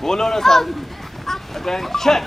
बोलो ना सब अटेंशन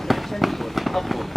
अटेंशन नहीं बोलना अब बोलो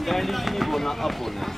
स्टैंडिंग नहीं बोलना अब बोलना।